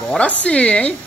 Agora sim, hein?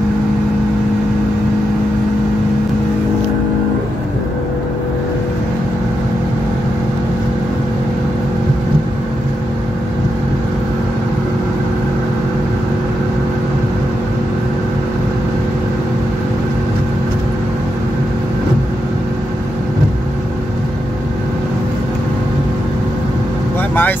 É mais.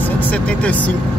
Cento e setenta e cinco.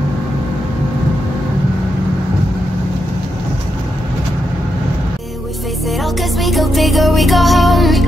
Cause we go big we go home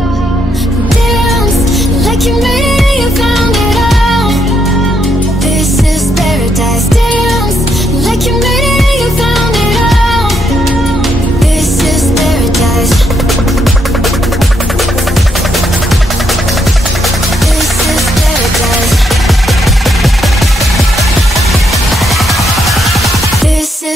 Dance like you made